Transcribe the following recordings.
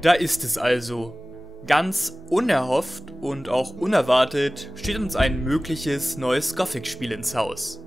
Da ist es also. Ganz unerhofft und auch unerwartet steht uns ein mögliches neues Gothic-Spiel ins Haus.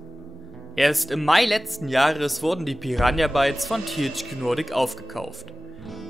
Erst im Mai letzten Jahres wurden die Piranha Bytes von THQ Nordic aufgekauft.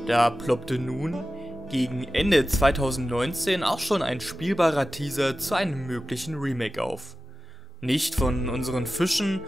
Da ploppte nun gegen Ende 2019 auch schon ein spielbarer Teaser zu einem möglichen Remake auf. Nicht von unseren Fischen,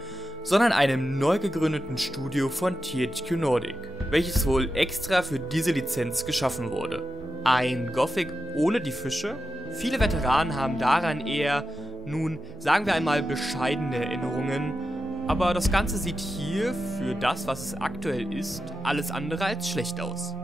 sondern einem neu gegründeten Studio von THQ Nordic, welches wohl extra für diese Lizenz geschaffen wurde. Ein Gothic ohne die Fische? Viele Veteranen haben daran eher, nun sagen wir einmal bescheidene Erinnerungen, aber das Ganze sieht hier, für das was es aktuell ist, alles andere als schlecht aus.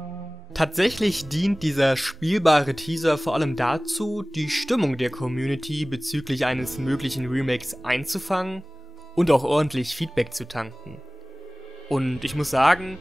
Tatsächlich dient dieser spielbare Teaser vor allem dazu, die Stimmung der Community bezüglich eines möglichen Remakes einzufangen und auch ordentlich Feedback zu tanken. Und ich muss sagen,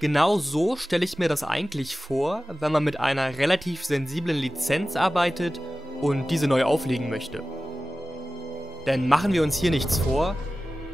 genau so stelle ich mir das eigentlich vor, wenn man mit einer relativ sensiblen Lizenz arbeitet und diese neu auflegen möchte. Denn machen wir uns hier nichts vor,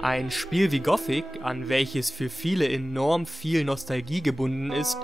ein Spiel wie Gothic, an welches für viele enorm viel Nostalgie gebunden ist,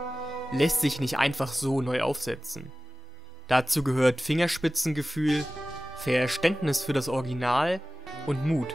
lässt sich nicht einfach so neu aufsetzen. Dazu gehört Fingerspitzengefühl, Verständnis für das Original und Mut.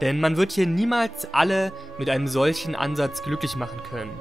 Denn man wird hier niemals alle mit einem solchen Ansatz glücklich machen können.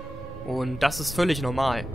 Und das ist völlig normal.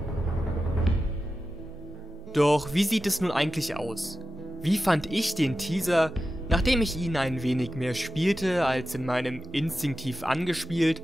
Doch wie sieht es nun eigentlich aus? Wie fand ich den Teaser, nachdem ich ihn ein wenig mehr spielte als in meinem instinktiv angespielt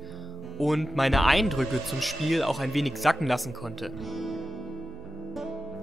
und meine Eindrücke zum Spiel auch ein wenig sacken lassen konnte?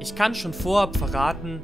Ich kann schon vorab verraten,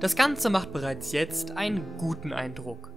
das Ganze macht bereits jetzt einen guten Eindruck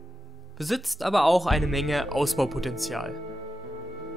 besitzt aber auch eine Menge Ausbaupotenzial.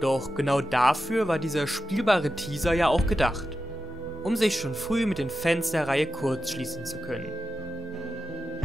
Doch genau dafür war dieser spielbare Teaser ja auch gedacht, um sich schon früh mit den Fans der Reihe kurzschließen zu können.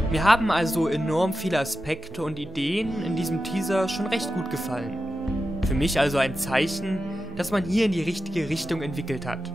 Mir haben also enorm viele Aspekte und Ideen in diesem Teaser schon recht gut gefallen. Für mich also ein Zeichen, dass man hier in die richtige Richtung entwickelt hat.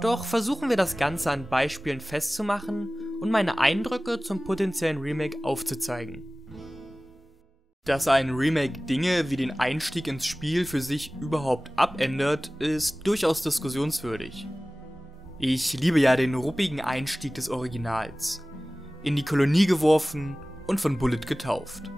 Doch versuchen wir das Ganze an Beispielen festzumachen und meine Eindrücke zum potenziellen Remake aufzuzeigen. Dass ein Remake Dinge wie den Einstieg ins Spiel für sich überhaupt abändert, ist durchaus diskussionswürdig. Ich liebe ja den ruppigen Einstieg des Originals. In die Kolonie geworfen und von Bullet getauft.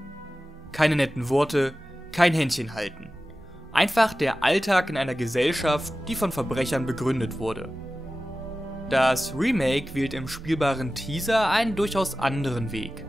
Keine netten Worte, kein Händchen halten. Einfach der Alltag in einer Gesellschaft, die von Verbrechern begründet wurde. Das Remake wählt im spielbaren Teaser einen durchaus anderen Weg.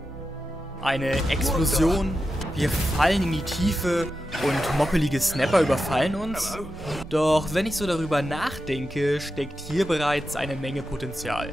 Eine Explosion, wir fallen in die Tiefe und moppelige Snapper überfallen uns. Doch wenn ich so darüber nachdenke, steckt hier bereits eine Menge Potenzial.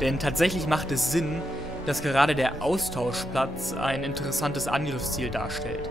Denn tatsächlich macht es Sinn, dass gerade der Austauschplatz ein interessantes Angriffsziel darstellt.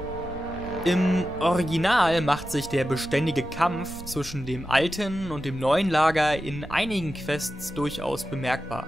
Im Original macht sich der beständige Kampf zwischen dem alten und dem neuen Lager in einigen Quests durchaus bemerkbar.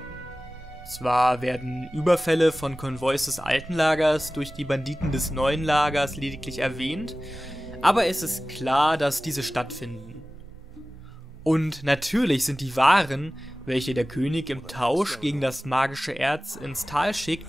Zwar werden Überfälle von Konvois des alten Lagers durch die Banditen des neuen Lagers lediglich erwähnt, aber es ist klar, dass diese stattfinden. Und natürlich sind die Waren, welche der König im Tausch gegen das magische Erz ins Tal schickt,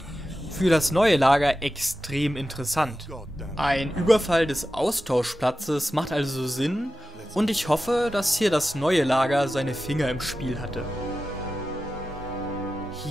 für das neue Lager extrem interessant. Ein Überfall des Austauschplatzes macht also Sinn und ich hoffe, dass hier das neue Lager seine Finger im Spiel hatte.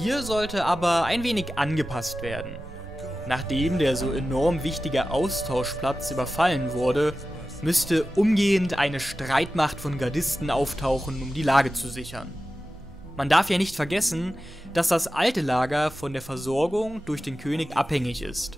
Hier sollte aber ein wenig angepasst werden. Nachdem der so enorm wichtige Austauschplatz überfallen wurde, müsste umgehend eine Streitmacht von Gardisten auftauchen, um die Lage zu sichern. Man darf ja nicht vergessen, dass das alte Lager von der Versorgung durch den König abhängig ist.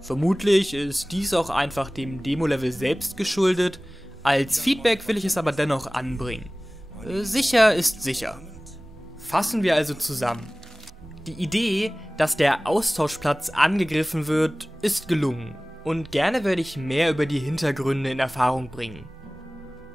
Vermutlich ist dies auch einfach dem Demo-Level selbst geschuldet, als Feedback will ich es aber dennoch anbringen. Sicher ist sicher. Fassen wir also zusammen. Die Idee, dass der Austauschplatz angegriffen wird, ist gelungen und gerne würde ich mehr über die Hintergründe in Erfahrung bringen.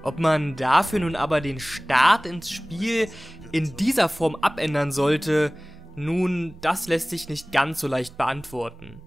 Ob man dafür nun aber den Start ins Spiel in dieser Form abändern sollte, nun, das lässt sich nicht ganz so leicht beantworten.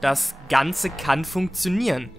Das Ganze kann funktionieren.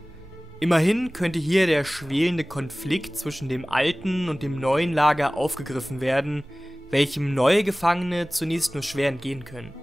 Immerhin könnte hier der schwelende Konflikt zwischen dem alten und dem neuen Lager aufgegriffen werden, welchem neue Gefangene zunächst nur schwer entgehen können.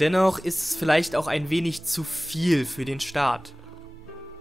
Dennoch ist es vielleicht auch ein wenig zu viel für den Start.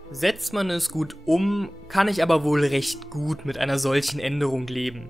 Setzt man es gut um, kann ich aber wohl recht gut mit einer solchen Änderung leben.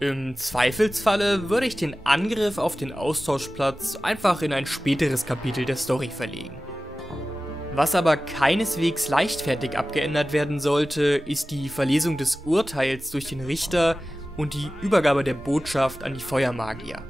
Im Zweifelsfalle würde ich den Angriff auf den Austauschplatz einfach in ein späteres Kapitel der Story verlegen. Was aber keineswegs leichtfertig abgeändert werden sollte, ist die Verlesung des Urteils durch den Richter und die Übergabe der Botschaft an die Feuermagier.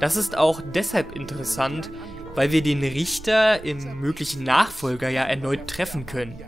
Das ist auch deshalb interessant, weil wir den Richter im möglichen Nachfolger ja erneut treffen können.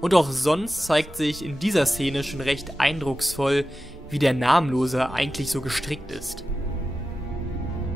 Und auch sonst zeigt sich in dieser Szene schon recht eindrucksvoll, wie der Namenlose eigentlich so gestrickt ist.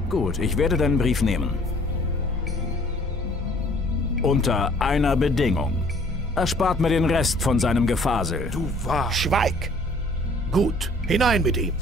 Gut, ich werde deinen Brief nehmen. Unter einer Bedingung. Erspart mir den Rest von seinem Gefasel. Du wahr. Schweig! Gut, hinein mit ihm.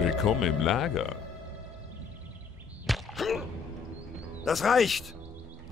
Willkommen im Lager. Das reicht.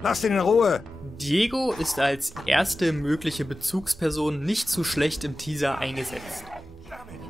Lasst ihn in Ruhe. Diego ist als erste mögliche Bezugsperson nicht zu schlecht im Teaser eingesetzt.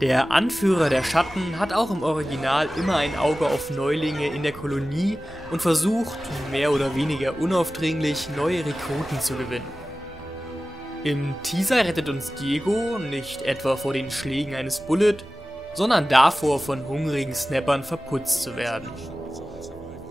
Der Anführer der Schatten hat auch im Original immer ein Auge auf Neulinge in der Kolonie und versucht, mehr oder weniger unaufdringlich, neue Rekruten zu gewinnen. Im Teaser rettet uns Diego nicht etwa vor den Schlägen eines Bullet, sondern davor, von hungrigen Snappern verputzt zu werden.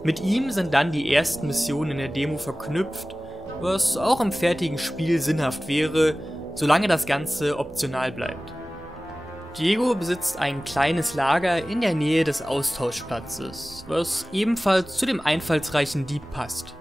Mit ihm sind dann die ersten Missionen in der Demo verknüpft, was auch im fertigen Spiel sinnhaft wäre, solange das Ganze optional bleibt. Diego besitzt ein kleines Lager in der Nähe des Austauschplatzes, was ebenfalls zu dem einfallsreichen Dieb passt.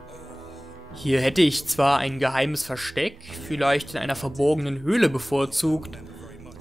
Hier hätte ich zwar ein geheimes Versteck, vielleicht in einer verborgenen Höhle bevorzugt,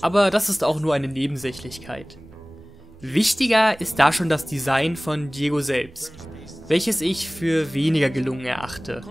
aber das ist auch nur eine Nebensächlichkeit. Wichtiger ist da schon das Design von Diego selbst welches ich für weniger gelungen erachte.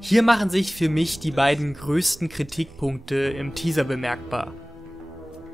Hier machen sich für mich die beiden größten Kritikpunkte im Teaser bemerkbar.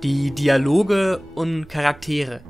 Die Dialoge und Charaktere.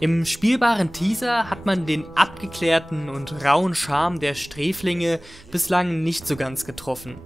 Im spielbaren Teaser hat man den abgeklärten und rauen Charme der Sträflinge bislang nicht so ganz getroffen.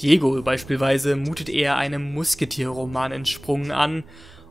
Diego beispielsweise mutet eher einem Musketierroman entsprungen an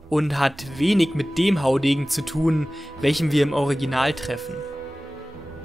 und hat wenig mit dem Haudegen zu tun, welchem wir im Original treffen.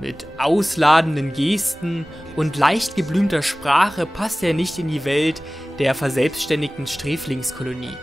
Mit ausladenden Gesten und leicht geblümter Sprache passt er nicht in die Welt der verselbstständigten Sträflingskolonie.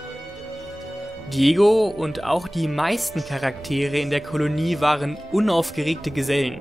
Diego und auch die meisten Charaktere in der Kolonie waren unaufgeregte Gesellen.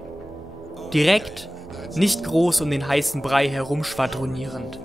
Direkt, nicht groß um den heißen Brei herumschwadronierend.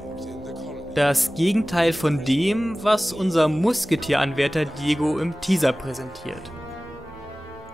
Das Gegenteil von dem, was unser Musketieranwärter Diego im Teaser präsentiert.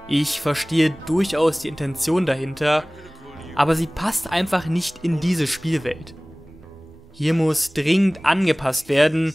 Ich verstehe durchaus die Intention dahinter, aber sie passt einfach nicht in diese Spielwelt. Hier muss dringend angepasst werden,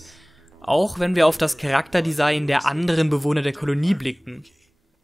auch wenn wir auf das Charakterdesign der anderen Bewohner der Kolonie blicken.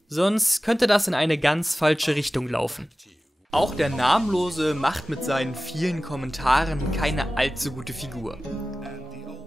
Sonst könnte das in eine ganz falsche Richtung laufen. Auch der Namenlose macht mit seinen vielen Kommentaren keine allzu gute Figur.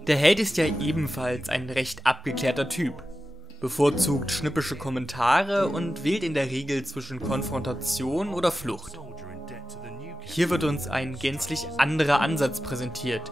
Der Held ist ja ebenfalls ein recht abgeklärter Typ bevorzugt schnippische Kommentare und wählt in der Regel zwischen Konfrontation oder Flucht. Hier wird uns ein gänzlich anderer Ansatz präsentiert,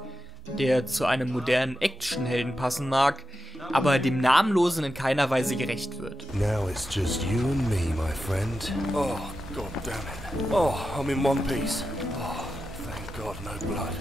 der zu einem modernen Actionhelden passen mag, aber dem Namenlosen in keiner Weise gerecht wird. Now it's just you and me, my friend. Oh, God damn it. Oh, I'm in one piece. Oh, thank God, no blood.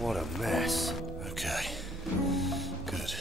What a mess. Okay. Good.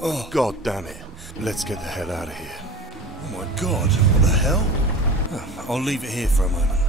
Oh, God damn it. Let's get the hell out of here. Oh my god, what the hell? I'll leave it here for a moment.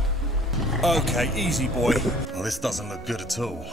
Okay, easy boy. Well, this doesn't look good at all.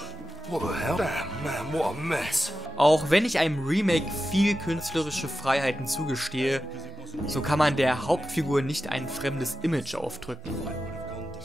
Auch wenn ich einem Remake viel künstlerische Freiheiten zugestehe, so kann man der Hauptfigur nicht ein fremdes Image aufdrücken.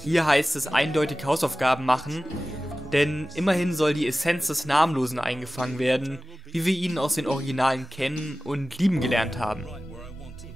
Hier heißt es eindeutig Hausaufgaben machen, denn immerhin soll die Essenz des Namenlosen eingefangen werden, wie wir ihn aus den Originalen kennen und lieben gelernt haben.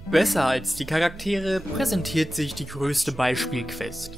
Besser als die Charaktere präsentiert sich die größte Beispielquest.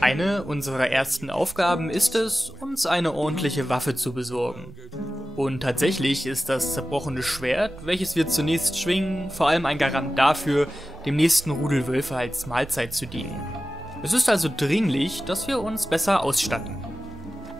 Eine unserer ersten Aufgaben ist es, uns eine ordentliche Waffe zu besorgen. Und tatsächlich ist das zerbrochene Schwert, welches wir zunächst schwingen, vor allem ein Garant dafür, dem nächsten Rudel Wölfe als Mahlzeit zu dienen. Es ist also dringlich, dass wir uns besser ausstatten.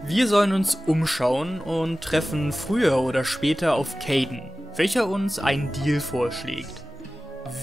Wir sollen uns umschauen und treffen früher oder später auf Caden, welcher uns einen Deal vorschlägt.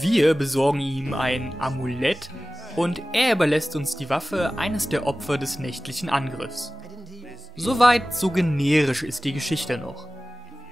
Wir besorgen ihm ein Amulett, und er überlässt uns die Waffe eines der Opfer des nächtlichen Angriffs. Soweit so generisch ist die Geschichte noch.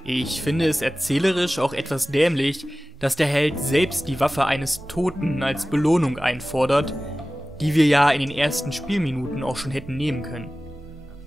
Ich finde es erzählerisch auch etwas dämlich, dass der Held selbst die Waffe eines Toten als Belohnung einfordert, die wir ja in den ersten Spielminuten auch schon hätten nehmen können.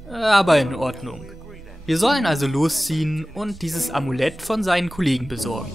Aber in Ordnung. Wir sollen also losziehen und dieses Amulett von seinen Kollegen besorgen.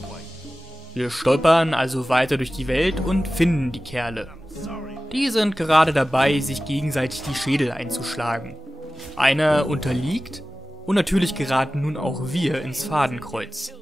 Wir stolpern also weiter durch die Welt und finden die Kerle. Die sind gerade dabei, sich gegenseitig die Schädel einzuschlagen. Einer unterliegt und natürlich geraten nun auch wir ins Fadenkreuz.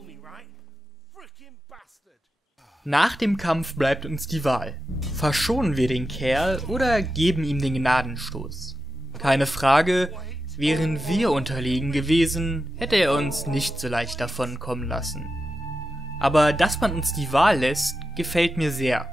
Nach dem Kampf bleibt uns die Wahl. Verschonen wir den Kerl oder geben ihm den Gnadenstoß? Keine Frage, wären wir unterlegen gewesen, hätte er uns nicht so leicht davon kommen lassen. Aber dass man uns die Wahl lässt, gefällt mir sehr.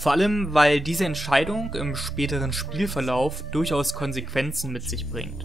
Vor allem, weil diese Entscheidung im späteren Spielverlauf durchaus Konsequenzen mit sich bringt.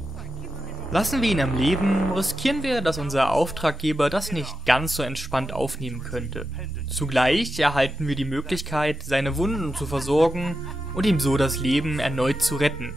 Lassen wir ihn am Leben, riskieren wir, dass unser Auftraggeber das nicht ganz so entspannt aufnehmen könnte. Zugleich erhalten wir die Möglichkeit, seine Wunden zu versorgen und ihm so das Leben erneut zu retten.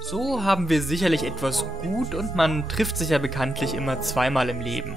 So haben wir sicherlich etwas gut und man trifft sich ja bekanntlich immer zweimal im Leben.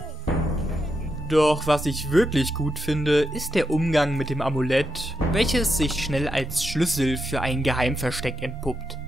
Doch was ich wirklich gut finde, ist der Umgang mit dem Amulett, welches sich schnell als Schlüssel für ein Geheimversteck entpuppt.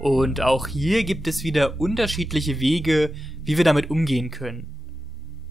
Und auch hier gibt es wieder unterschiedliche Wege, wie wir damit umgehen können.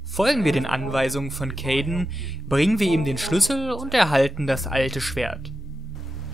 Folgen wir den Anweisungen von Caden, bringen wir ihm den Schlüssel und erhalten das alte Schwert.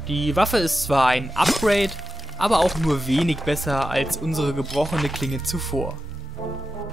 Die Waffe ist zwar ein Upgrade, aber auch nur wenig besser als unsere gebrochene Klinge zuvor.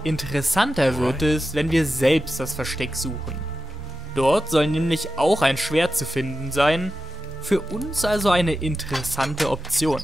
Interessanter wird es, wenn wir selbst das Versteck suchen. Dort soll nämlich auch ein Schwert zu finden sein, für uns also eine interessante Option.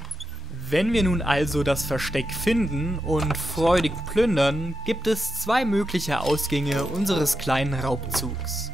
Wenn wir nun also das Versteck finden und freudig plündern, gibt es zwei mögliche Ausgänge unseres kleinen Raubzugs.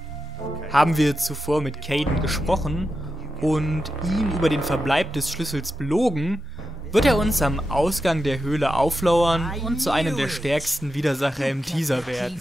Haben wir zuvor mit Caden gesprochen und ihn über den Verbleib des Schlüssels belogen, wird er uns am Ausgang der Höhle auflauern und zu einem der stärksten Widersacher im Teaser werden.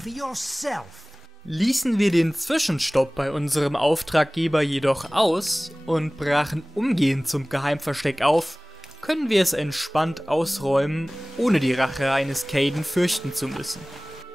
Ließen wir den Zwischenstopp bei unserem Auftraggeber jedoch aus und brachen umgehend zum Geheimversteck auf, können wir es entspannt ausräumen, ohne die Rache eines Caden fürchten zu müssen.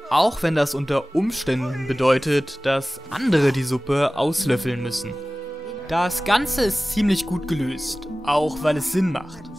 Auch wenn das unter Umständen bedeutet, dass andere die Suppe auslöffeln müssen. Das Ganze ist ziemlich gut gelöst, auch weil es Sinn macht.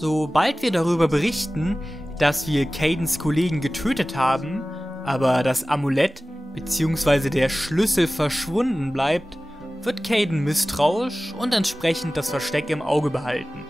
Sobald wir darüber berichten, dass wir Cadens Kollegen getötet haben, aber das Amulett bzw. der Schlüssel verschwunden bleibt, wird Caden misstrauisch und entsprechend das Versteck im Auge behalten.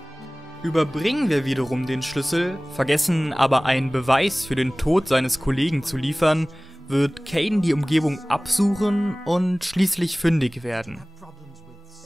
Überbringen wir wiederum den Schlüssel, vergessen aber einen Beweis für den Tod seines Kollegen zu liefern, wird Caden die Umgebung absuchen und schließlich fündig werden.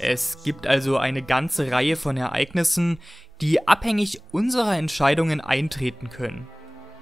Es gibt also eine ganze Reihe von Ereignissen, die abhängig unserer Entscheidungen eintreten können.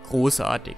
Großartig.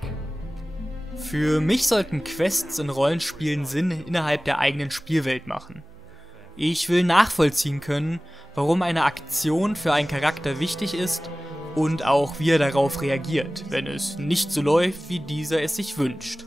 Für mich sollten Quests in Rollenspielen Sinn innerhalb der eigenen Spielwelt machen. Ich will nachvollziehen können, warum eine Aktion für einen Charakter wichtig ist und auch wie er darauf reagiert, wenn es nicht so läuft, wie dieser es sich wünscht.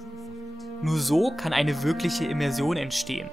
Nur so kann eine wirkliche Immersion entstehen.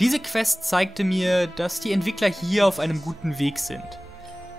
Diese Quest zeigte mir, dass die Entwickler hier auf einem guten Weg sind.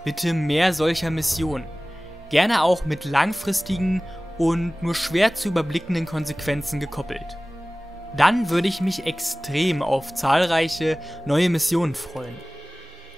Bitte mehr solcher Missionen. Gerne auch mit langfristigen und nur schwer zu überblickenden Konsequenzen gekoppelt dann würde ich mich extrem auf zahlreiche neue Missionen freuen.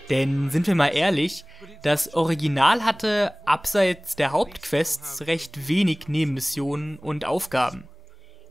Denn sind wir mal ehrlich, das Original hatte abseits der Hauptquests recht wenig Nebenmissionen und Aufgaben.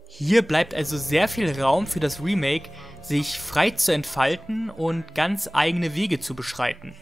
Hier bleibt also sehr viel Raum für das Remake, sich frei zu entfalten und ganz eigene Wege zu beschreiten.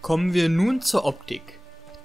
Kommen wir nun zur Optik.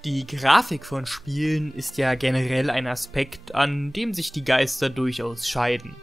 Die Grafik von Spielen ist ja generell ein Aspekt, an dem sich die Geister durchaus scheiden.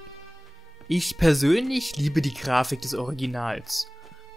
Ich persönlich liebe die Grafik des Originals,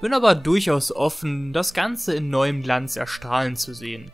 bin aber durchaus offen, das Ganze in neuem Glanz erstrahlen zu sehen.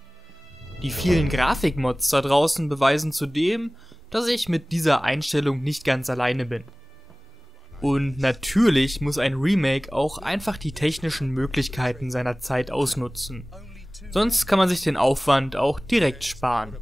Die vielen Grafikmods da draußen beweisen zudem, dass ich mit dieser Einstellung nicht ganz alleine bin. Und natürlich muss ein Remake auch einfach die technischen Möglichkeiten seiner Zeit ausnutzen. Sonst kann man sich den Aufwand auch direkt sparen.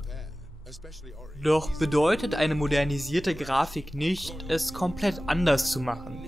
Doch bedeutet eine modernisierte Grafik nicht, es komplett anders zu machen.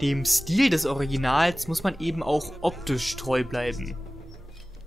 Dem Stil des Originals muss man eben auch optisch treu bleiben.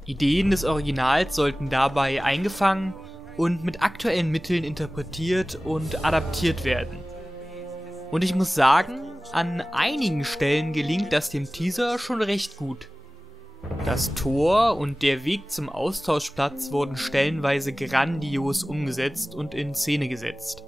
Ideen des Originals sollten dabei eingefangen und mit aktuellen Mitteln interpretiert und adaptiert werden. Und ich muss sagen, an einigen Stellen gelingt das dem Teaser schon recht gut. Das Tor und der Weg zum Austauschplatz wurden stellenweise grandios umgesetzt und in Szene gesetzt.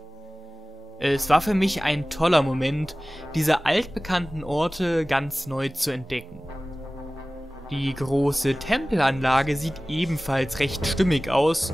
Es war für mich ein toller Moment, diese altbekannten Orte ganz neu zu entdecken. Die große Tempelanlage sieht ebenfalls recht stimmig aus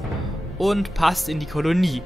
und passt in die Kolonie.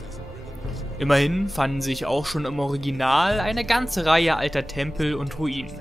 Immerhin fanden sich auch schon im Original eine ganze Reihe alter Tempel und Ruinen.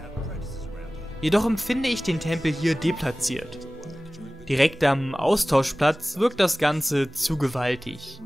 Jedoch empfinde ich den Tempel hier deplatziert. Direkt am Austauschplatz wirkt das Ganze zu gewaltig.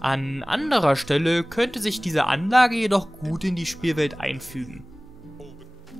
An anderer Stelle könnte sich diese Anlage jedoch gut in die Spielwelt einfügen.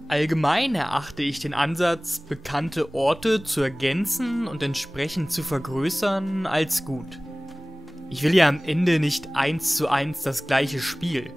Allgemein erachte ich den Ansatz, bekannte Orte zu ergänzen und entsprechend zu vergrößern, als gut. Ich will ja am Ende nicht eins zu eins das gleiche Spiel.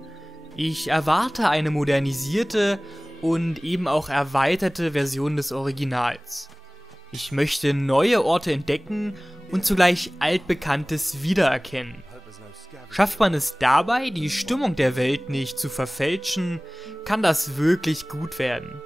Ich erwarte eine modernisierte und eben auch erweiterte Version des Originals. Ich möchte neue Orte entdecken und zugleich altbekanntes wiedererkennen. Schafft man es dabei, die Stimmung der Welt nicht zu verfälschen, kann das wirklich gut werden.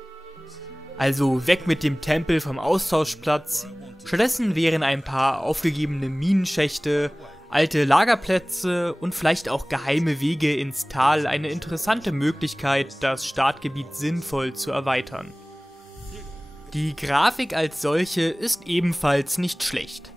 Also weg mit dem Tempel vom Austauschplatz, stattdessen wären ein paar aufgegebene Minenschächte, alte Lagerplätze und vielleicht auch geheime Wege ins Tal eine interessante Möglichkeit, das Startgebiet sinnvoll zu erweitern. Die Grafik als solche ist ebenfalls nicht schlecht.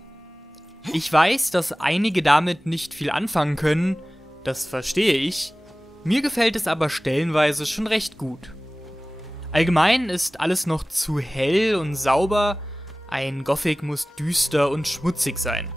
Ich weiß, dass einige damit nicht viel anfangen können, das verstehe ich, mir gefällt es aber stellenweise schon recht gut. Allgemein ist alles noch zu hell und sauber, ein Gothic muss düster und schmutzig sein.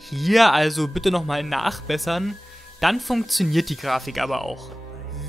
Hier also bitte nochmal nachbessern, dann funktioniert die Grafik aber auch.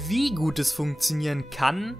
Wie gut es funktionieren kann,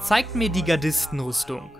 zeigt mir die Gardistenrüstung.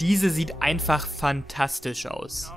Diese sieht einfach fantastisch aus.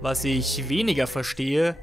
Was ich weniger verstehe,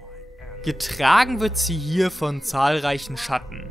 getragen wird sie hier von zahlreichen Schatten.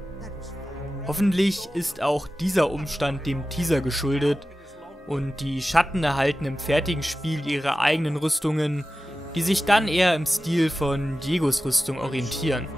Hoffentlich ist auch dieser Umstand dem Teaser geschuldet und die Schatten erhalten im fertigen Spiel ihre eigenen Rüstungen, die sich dann eher im Stil von Diegos Rüstung orientieren.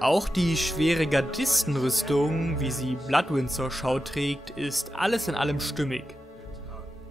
Auch die schwere Gardistenrüstung, wie sie Bloodwind zur Schau trägt, ist alles in allem stimmig.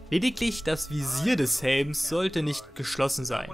Lediglich das Visier des Helms sollte nicht geschlossen sein.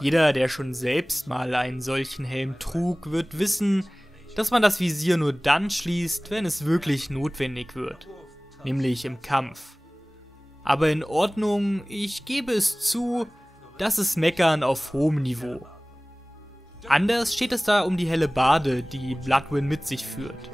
Jeder, der schon selbst mal einen solchen Helm trug, wird wissen, dass man das Visier nur dann schließt, wenn es wirklich notwendig wird, nämlich im Kampf. Aber in Ordnung, ich gebe es zu, das ist Meckern auf hohem Niveau. Anders steht es da um die helle Bade, die Bloodwind mit sich führt.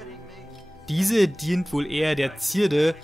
Diese dient wohl eher der Zierde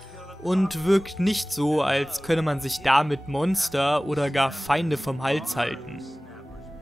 und wirkt nicht so, als könne man sich damit Monster oder gar Feinde vom Hals halten.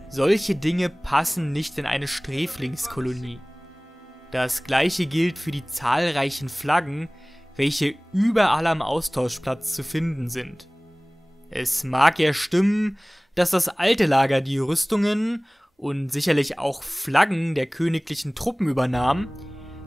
Solche Dinge passen nicht in eine Sträflingskolonie. Das gleiche gilt für die zahlreichen Flaggen, welche überall am Austauschplatz zu finden sind. Es mag ja stimmen, dass das alte Lager die Rüstungen und sicherlich auch Flaggen der königlichen Truppen übernahm,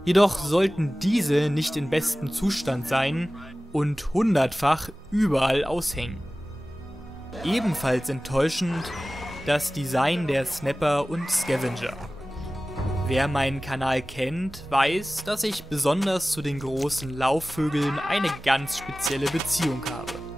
jedoch sollten diese nicht in bestem Zustand sein und hundertfach überall aushängen. Ebenfalls enttäuschend das Design der Snapper und Scavenger. Wer meinen Kanal kennt, weiß, dass ich besonders zu den großen Laufvögeln eine ganz spezielle Beziehung habe.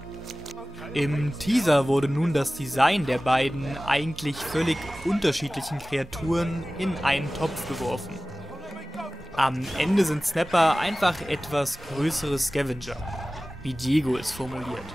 Im Teaser wurde nun das Design der beiden eigentlich völlig unterschiedlichen Kreaturen in einen Topf geworfen. Am Ende sind Snapper einfach etwas größere Scavenger, wie Diego es formuliert.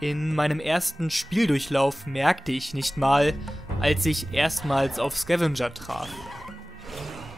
In meinem ersten Spieldurchlauf merkte ich nicht mal, als ich erstmals auf Scavenger traf.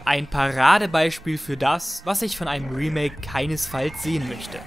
Ein Paradebeispiel für das, was ich von einem Remake keinesfalls sehen möchte.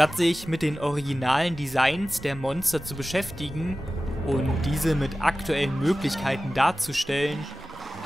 Statt sich mit den originalen Designs der Monster zu beschäftigen und diese mit aktuellen Möglichkeiten darzustellen,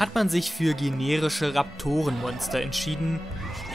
hat man sich für generische Raptorenmonster entschieden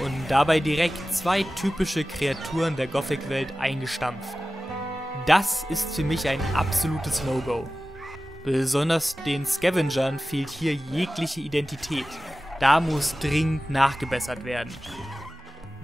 und dabei direkt zwei typische Kreaturen der Gothic-Welt eingestampft. Das ist für mich ein absolutes No-Go. Besonders den Scavengern fehlt hier jegliche Identität. Da muss dringend nachgebessert werden.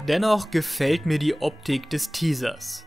Dennoch gefällt mir die Optik des Teasers.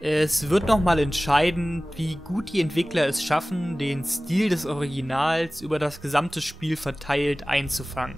Es wird nochmal entscheiden, wie gut die Entwickler es schaffen, den Stil des Originals über das gesamte Spiel verteilt einzufangen.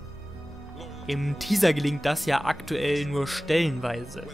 Im Teaser gelingt das ja aktuell nur stellenweise.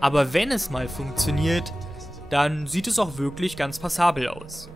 Aber wenn es mal funktioniert, dann sieht es auch wirklich ganz passabel aus.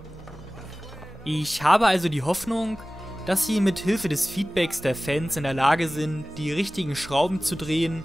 Ich habe also die Hoffnung, dass sie mit Hilfe des Feedbacks der Fans in der Lage sind, die richtigen Schrauben zu drehen,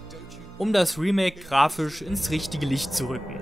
um das Remake grafisch ins richtige Licht zu rücken.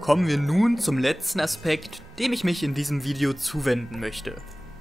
Kommen wir nun zum letzten Aspekt, dem ich mich in diesem Video zuwenden möchte,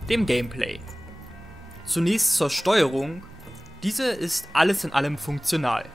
dem Gameplay. Zunächst zur Steuerung, diese ist alles in allem funktional.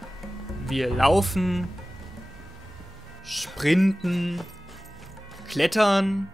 Wir laufen, sprinten, klettern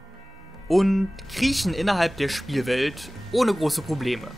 und kriechen innerhalb der Spielwelt ohne große Probleme.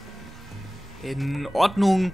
In Ordnung,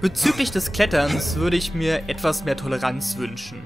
bezüglich des Kletterns würde ich mir etwas mehr Toleranz wünschen.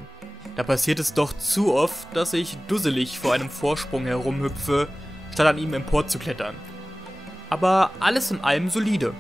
Da passiert es doch zu oft, dass ich dusselig vor einem Vorsprung herumhüpfe, statt an ihm emporzuklettern. Aber alles in allem solide.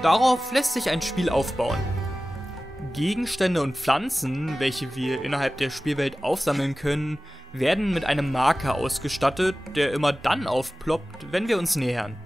Darauf lässt sich ein Spiel aufbauen. Gegenstände und Pflanzen, welche wir innerhalb der Spielwelt aufsammeln können, werden mit einem Marker ausgestattet, der immer dann aufploppt, wenn wir uns nähern.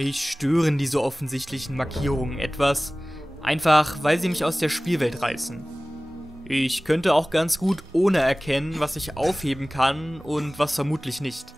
Mich stören diese offensichtlichen Markierungen etwas, einfach weil sie mich aus der Spielwelt reißen. Ich könnte auch ganz gut ohne erkennen, was ich aufheben kann und was vermutlich nicht.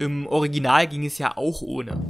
Im Original ging es ja auch ohne.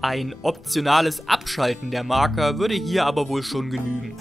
Ein optionales Abschalten der Marker würde hier aber wohl schon genügen.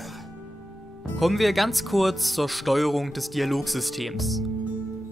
Kommen wir ganz kurz zur Steuerung des Dialogsystems.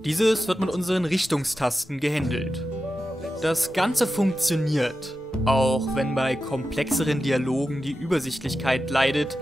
Dieses wird mit unseren Richtungstasten gehandelt. Das Ganze funktioniert, auch wenn bei komplexeren Dialogen die Übersichtlichkeit leidet,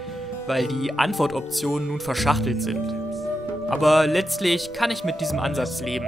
weil die Antwortoptionen nun verschachtelt sind. Aber letztlich kann ich mit diesem Ansatz leben.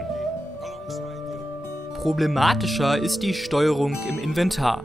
Problematischer ist die Steuerung im Inventar.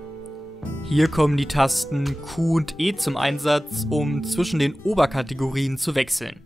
Hier kommen die Tasten Q und E zum Einsatz, um zwischen den Oberkategorien zu wechseln.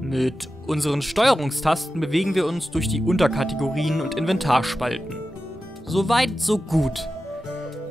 Mit unseren Steuerungstasten bewegen wir uns durch die Unterkategorien und Inventarspalten. Soweit so gut.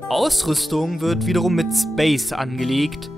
Ausrüstung wird wiederum mit Space angelegt,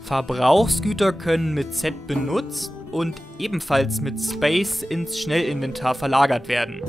Verbrauchsgüter können mit Z benutzt und ebenfalls mit Space ins Schnellinventar verlagert werden.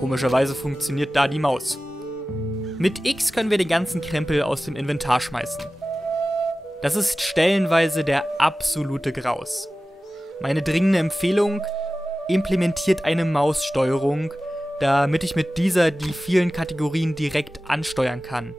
Komischerweise funktioniert da die Maus. Mit X können wir den ganzen Krempel aus dem Inventar schmeißen. Das ist stellenweise der absolute Graus. Meine dringende Empfehlung, implementiert eine Maussteuerung, damit ich mit dieser die vielen Kategorien direkt ansteuern kann.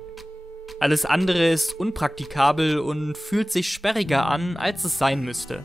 Alles andere ist unpraktikabel und fühlt sich sperriger an, als es sein müsste.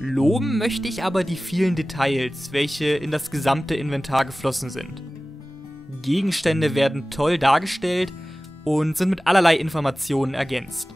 Loben möchte ich aber die vielen Details, welche in das gesamte Inventar geflossen sind. Gegenstände werden toll dargestellt und sind mit allerlei Informationen ergänzt.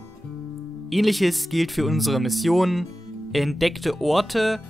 Ähnliches gilt für unsere Missionen, entdeckte Orte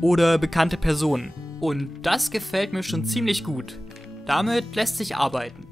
oder bekannte Personen. Und das gefällt mir schon ziemlich gut. Damit lässt sich arbeiten.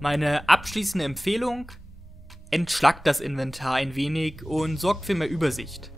Meine abschließende Empfehlung? Entschlackt das Inventar ein wenig und sorgt für mehr Übersicht.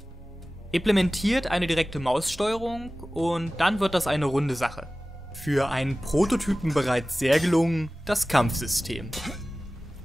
Implementiert eine direkte Maussteuerung und dann wird das eine runde Sache. Für einen Prototypen bereits sehr gelungen, das Kampfsystem.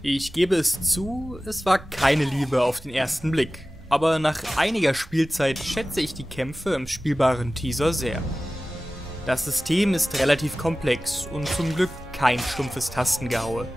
Ich gebe es zu, es war keine Liebe auf den ersten Blick, aber nach einiger Spielzeit schätze ich die Kämpfe im spielbaren Teaser sehr. Das System ist relativ komplex und zum Glück kein stumpfes Tastengehaue.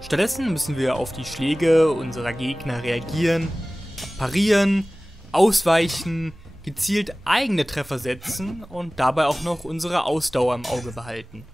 Stattdessen müssen wir auf die Schläge unserer Gegner reagieren, parieren, ausweichen, gezielt eigene Treffer setzen und dabei auch noch unsere Ausdauer im Auge behalten.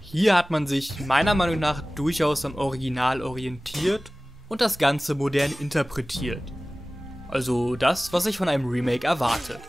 Hier hat man sich meiner Meinung nach durchaus am Original orientiert und das Ganze modern interpretiert. Also das, was ich von einem Remake erwarte.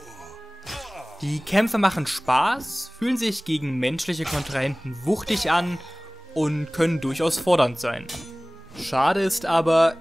Die Kämpfe machen Spaß, fühlen sich gegen menschliche Kontrahenten wuchtig an und können durchaus fordernd sein. Schade ist aber,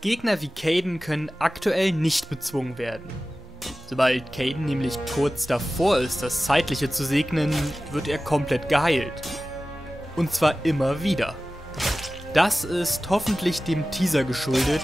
Gegner wie Caden können aktuell nicht bezwungen werden. Sobald Caden nämlich kurz davor ist, das Zeitliche zu segnen, wird er komplett geheilt. Und zwar immer wieder. Das ist hoffentlich dem Teaser geschuldet,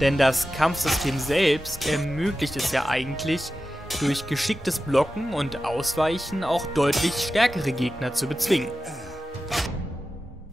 denn das Kampfsystem selbst ermöglicht es ja eigentlich, durch geschicktes Blocken und Ausweichen auch deutlich stärkere Gegner zu bezwingen.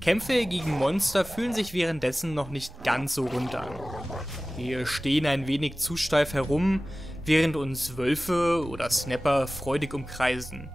Kämpfe gegen Monster fühlen sich währenddessen noch nicht ganz so rund an. Wir stehen ein wenig zu steif herum, während uns Wölfe oder Snapper freudig umkreisen.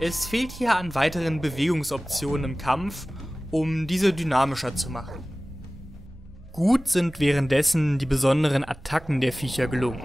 Es fehlt hier an weiteren Bewegungsoptionen im Kampf, um diese dynamischer zu machen. Gut sind währenddessen die besonderen Attacken der Viecher gelungen.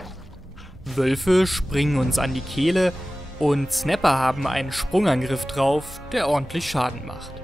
Wölfe springen uns an die Kehle und Snapper haben einen Sprungangriff drauf, der ordentlich Schaden macht.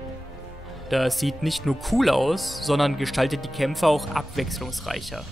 Das sieht nicht nur cool aus, sondern gestaltet die Kämpfe auch abwechslungsreicher.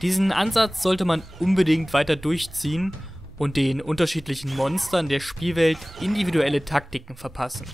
Diesen Ansatz sollte man unbedingt weiter durchziehen und den unterschiedlichen Monstern der Spielwelt individuelle Taktiken verpassen.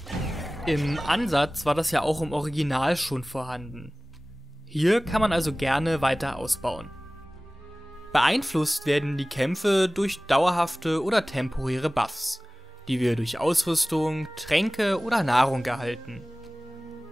Im Ansatz war das ja auch im Original schon vorhanden. Hier kann man also gerne weiter ausbauen. Beeinflusst werden die Kämpfe durch dauerhafte oder temporäre Buffs, die wir durch Ausrüstung, Tränke oder Nahrung erhalten.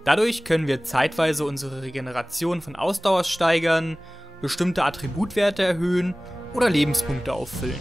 Dadurch können wir zeitweise unsere Regeneration von Ausdauer steigern, bestimmte Attributwerte erhöhen oder Lebenspunkte auffüllen.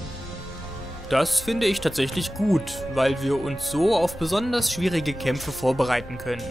Das finde ich tatsächlich gut, weil wir uns so auf besonders schwierige Kämpfe vorbereiten können.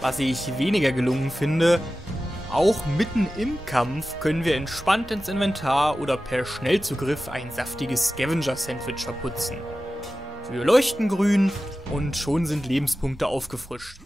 Was ich weniger gelungen finde, auch mitten im Kampf können wir entspannt ins Inventar oder per Schnellzugriff ein saftiges Scavenger-Sandwich verputzen. Wir leuchten grün und schon sind Lebenspunkte aufgefrischt.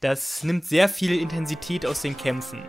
Das nimmt sehr viel Intensität aus den Kämpfen.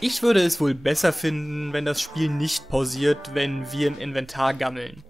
Ich würde es wohl besser finden, wenn das Spiel nicht pausiert, wenn wir im Inventar gammeln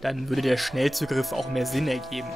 dann würde der Schnellzugriff auch mehr Sinn ergeben.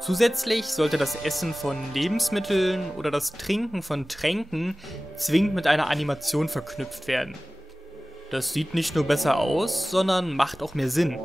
Zusätzlich sollte das Essen von Lebensmitteln oder das Trinken von Tränken zwingend mit einer Animation verknüpft werden. Das sieht nicht nur besser aus, sondern macht auch mehr Sinn.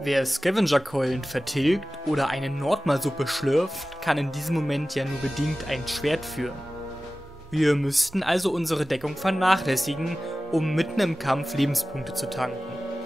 Wer Scavenger-Keulen vertilgt oder eine Nordmalsuppe schlürft, kann in diesem Moment ja nur bedingt ein Schwert führen. Wir müssten also unsere Deckung vernachlässigen, um mitten im Kampf Lebenspunkte zu tanken.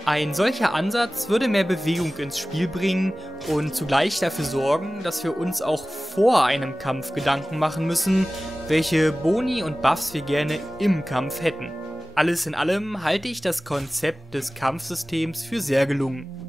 Ein solcher Ansatz würde mehr Bewegung ins Spiel bringen und zugleich dafür sorgen, dass wir uns auch vor einem Kampf Gedanken machen müssen, welche Boni und Buffs wir gerne im Kampf hätten. Alles in allem halte ich das Konzept des Kampfsystems für sehr gelungen.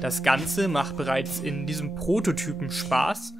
Das Ganze macht bereits in diesem Prototypen Spaß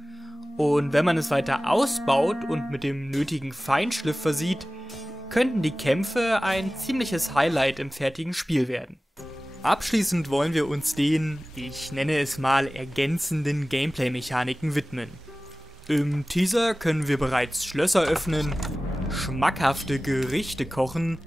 und wenn man es weiter ausbaut und mit dem nötigen Feinschliff versieht, könnten die Kämpfe ein ziemliches Highlight im fertigen Spiel werden. Abschließend wollen wir uns den, ich nenne es mal, ergänzenden Gameplay-Mechaniken widmen. Im Teaser können wir bereits Schlösser öffnen, schmackhafte Gerichte kochen,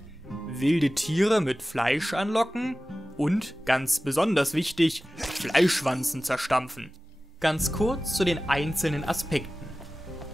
wilde Tiere mit Fleisch anlocken und, ganz besonders wichtig, Fleischwanzen zerstampfen. Ganz kurz zu den einzelnen Aspekten.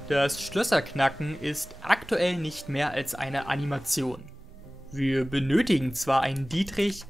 Das Schlösserknacken ist aktuell nicht mehr als eine Animation. Wir benötigen zwar einen Dietrich,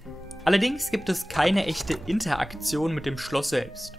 Allerdings gibt es keine echte Interaktion mit dem Schloss selbst.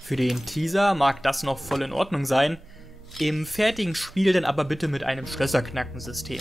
Für den Teaser mag das noch voll in Ordnung sein, im fertigen Spiel dann aber bitte mit einem Schlösserknackensystem.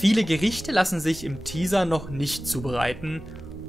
Viele Gerichte lassen sich im Teaser noch nicht zubereiten,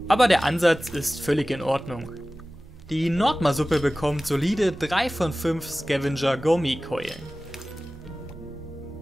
aber der Ansatz ist völlig in Ordnung. Die Nordmasuppe bekommt solide 3 von 5 Scavenger Gourmet Keulen.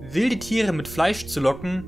Wilde Tiere mit Fleisch zu locken,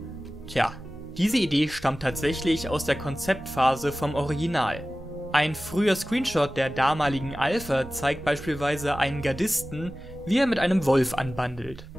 tja, diese Idee stammt tatsächlich aus der Konzeptphase vom Original. Ein früher Screenshot der damaligen Alpha zeigt beispielsweise einen Gardisten, wie er mit einem Wolf anbandelt.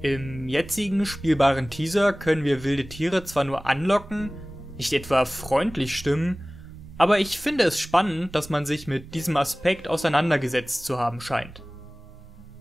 Im jetzigen spielbaren Teaser können wir wilde Tiere zwar nur anlocken, nicht etwa freundlich stimmen, aber ich finde es spannend, dass man sich mit diesem Aspekt auseinandergesetzt zu haben scheint.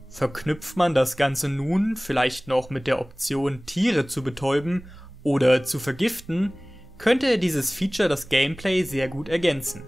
Verknüpft man das Ganze nun vielleicht noch mit der Option Tiere zu betäuben oder zu vergiften, könnte dieses Feature das Gameplay sehr gut ergänzen.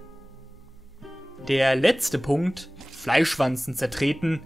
Der letzte Punkt, Fleischwanzen zertreten,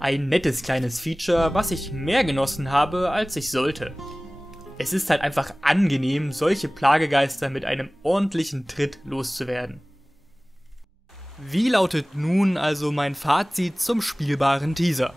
ein nettes kleines Feature, was ich mehr genossen habe, als ich sollte. Es ist halt einfach angenehm, solche Plagegeister mit einem ordentlichen Tritt loszuwerden. Wie lautet nun also mein Fazit zum spielbaren Teaser?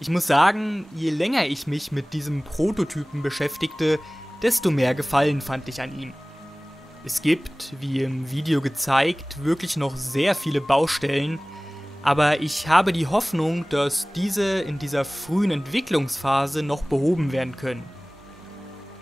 Ich muss sagen, je länger ich mich mit diesem Prototypen beschäftigte, desto mehr Gefallen fand ich an ihm. Es gibt, wie im Video gezeigt, wirklich noch sehr viele Baustellen, aber ich habe die Hoffnung, dass diese in dieser frühen Entwicklungsphase noch behoben werden können.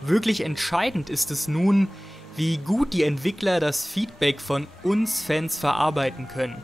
Wirklich entscheidend ist es nun, wie gut die Entwickler das Feedback von uns Fans verarbeiten können.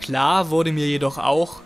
Klar wurde mir jedoch auch,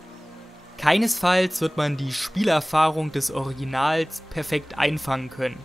Keinesfalls wird man die Spielerfahrung des Originals perfekt einfangen können.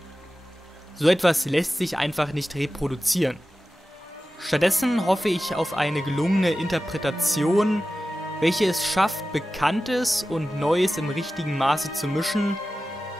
So etwas lässt sich einfach nicht reproduzieren. Stattdessen hoffe ich auf eine gelungene Interpretation, welche es schafft, Bekanntes und Neues im richtigen Maße zu mischen,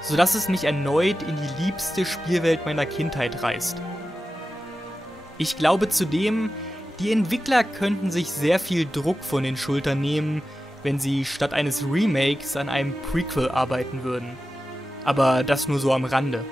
sodass es mich erneut in die liebste Spielwelt meiner Kindheit reißt. Ich glaube zudem, die Entwickler könnten sich sehr viel Druck von den Schultern nehmen, wenn sie statt eines Remakes an einem Prequel arbeiten würden. Aber das nur so am Rande.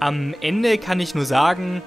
Am Ende kann ich nur sagen,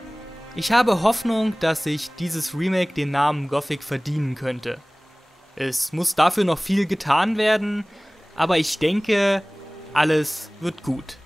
ich habe Hoffnung, dass sich dieses Remake den Namen Gothic verdienen könnte. Es muss dafür noch viel getan werden, aber ich denke, alles wird gut.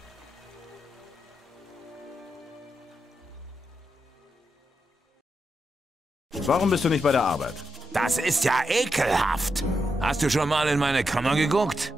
Warum bist du nicht bei der Arbeit? Das ist ja ekelhaft. Hast du schon mal in meine Kammer geguckt?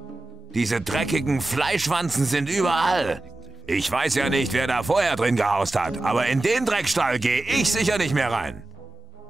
Diese dreckigen Fleischwanzen sind überall. Ich weiß ja nicht, wer da vorher drin gehaust hat, aber in den Dreckstall gehe ich sicher nicht mehr rein.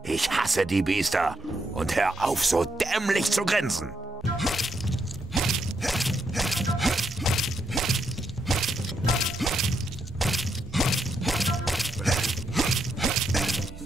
Ich hasse die Biester. Und hör auf, so dämlich zu grinsen.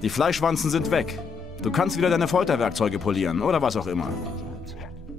Die Fleischwanzen sind weg. Du kannst wieder deine Folterwerkzeuge polieren oder was auch immer.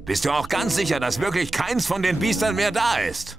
Bist du auch ganz sicher, dass wirklich keins von den Biestern mehr da ist?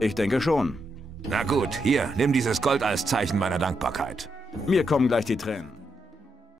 Ich denke schon. Na gut, hier, nimm dieses Gold als Zeichen meiner Dankbarkeit. Mir kommen gleich die Tränen.